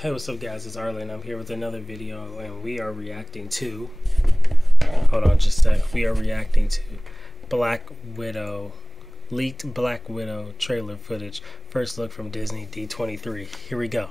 Hey, what's up guys, it's Arlen. I'm here with another video and we are reacting to, hold on just a sec, we are reacting to Black Widow, leaked Black Widow trailer footage, first look from Disney D23. Here we go.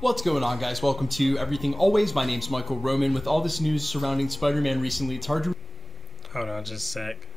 What's going on guys? Welcome to Everything Always. My name's Michael Roman. With all this news surrounding Spider-Man recently, it's hard to... Hold on just a sec.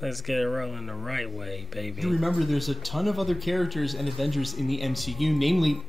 Let's get it rolling the right way, baby. You Remember, there's a ton of other characters and Avengers in the MCU, namely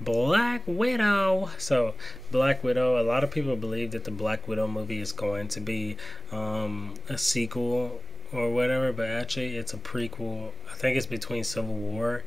Black Widow. So, Black Widow, a lot of people believe that the Black Widow movie is going to be um, a sequel or whatever, but actually, it's a prequel. I think it's between Civil War.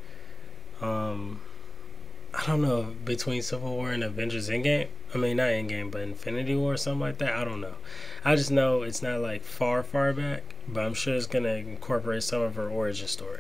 Um, I don't know between Civil War and Avengers Endgame. I mean, not Endgame, but Infinity War or something like that. I don't know. I just know it's not like far, far back, but I'm sure it's gonna incorporate some of her origin story.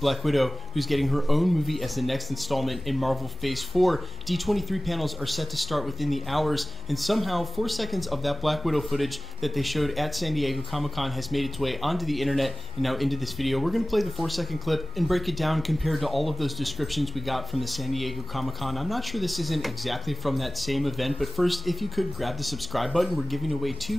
Black Widow, who's getting her own movie as the next installment in Marvel Phase 4. D23 panels are set to start within the hours, and somehow, four seconds of that Black Widow footage that they showed at San Diego Comic Con has made its way onto the internet and now into this video. We're going to play the four second clip and break it down compared to all of those descriptions we got from the San Diego Comic Con. I'm not sure this isn't exactly from that same event, but first, if you could grab the subscribe button, we're giving away two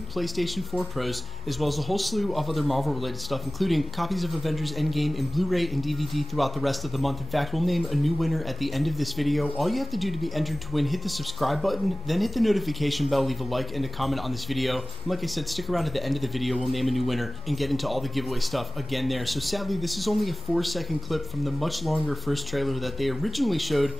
PlayStation 4 Pros, as well as a whole slew of other Marvel related stuff, including copies of Avengers Endgame in Blu ray and DVD throughout the rest of the month. In fact, we'll name a new winner at the end of this video. All you have to do to be entered to win, hit the subscribe button, then hit the notification bell, leave a like and a comment on this video. And like I said, stick around at the end of the video. We'll name a new winner and get into all the giveaway stuff again there. So sadly, this is only a four second clip from the much longer first trailer that they originally showed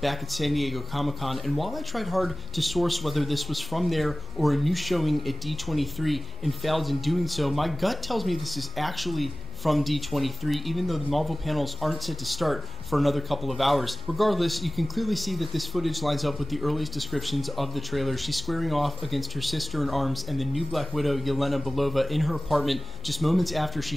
back at San Diego Comic Con. And while I tried hard to source whether this was from there or a new showing at D23 and failed in doing so, my gut tells me this is actually from D23, even though the Marvel panels aren't set to start for another couple of hours. Regardless, you can clearly see that this footage lines up with the earliest descriptions of the trailer. She's squaring off against her sister in arms and the new Black Widow, Yelena Belova, in her apartment just moments after she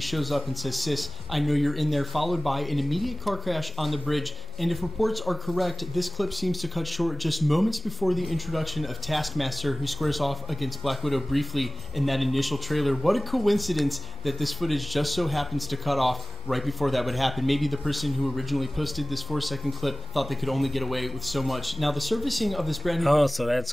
shows up and says, Sis, I know you're in there, followed by an immediate car crash on the bridge. And if reports are correct, this clip seems to cut short just moments before the introduction of Taskmaster, who squares off against Black Widow briefly in that initial trailer. What a coincidence that this footage just so happens to cut off right before that would happen. Maybe the person who originally posted this four second clip thought they could only get away with so much. Now, the servicing of this brand new. Oh, so that's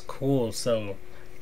cool. So,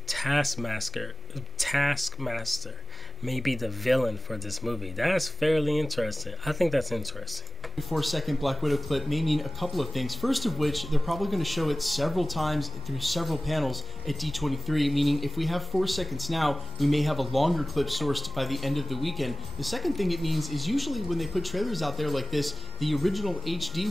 Taskmaster, Taskmaster may be the villain for this movie. That's fairly interesting. I think that's interesting. Four second Black Widow clip may mean a couple of things. First of which, they're probably going to show it several times through several panels at D23, meaning if we have four seconds now, we may have a longer clip sourced by the end of the weekend. The second thing it means is usually when they put trailers out there like this, the original HD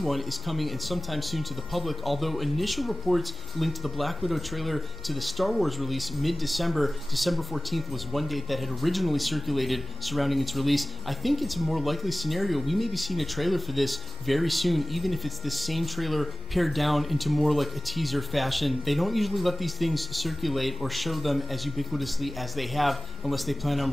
one is coming and sometime soon to the public, although initial reports linked the Black Widow trailer to the Star Wars release mid-December. December 14th was one date that had originally circulated surrounding its release. I think it's a more likely scenario. We may be seeing a trailer for this very soon, even if it's the same trailer pared down into more like a teaser fashion. They don't usually let these things circulate or show them as ubiquitously as they have unless they plan on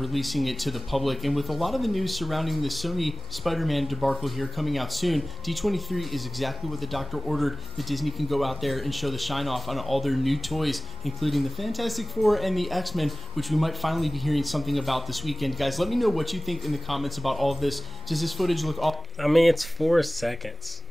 releasing it to the public. And with a lot of the news surrounding the Sony Spider-Man debacle here coming out soon, D23 is exactly what the doctor ordered that Disney can go out there and show the shine off on all their new toys, including the Fantastic Four and the X-Men, which we might finally be hearing something about this weekend. Guys, let me know what you think in the comments about all of this. Does this footage look off? I mean, it's four seconds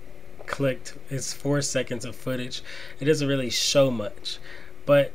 clicked. It's four seconds of footage. It doesn't really show much. But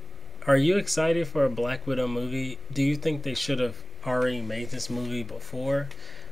are you excited for a Black Widow movie? Do you think they should have already made this movie before?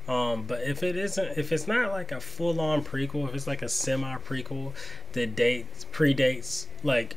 Um, but if it isn't, if it's not like a full-on prequel, if it's like a semi-prequel that dates predates like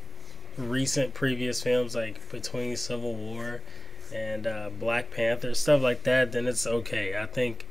recent previous films, like between Civil War and uh, Black Panther, stuff like that, then it's okay. I think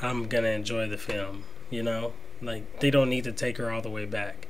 I'm gonna enjoy the film. You know, like they don't need to take her all the way back.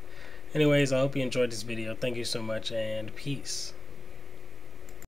Anyways, I hope you enjoyed this video. Thank you so much and peace.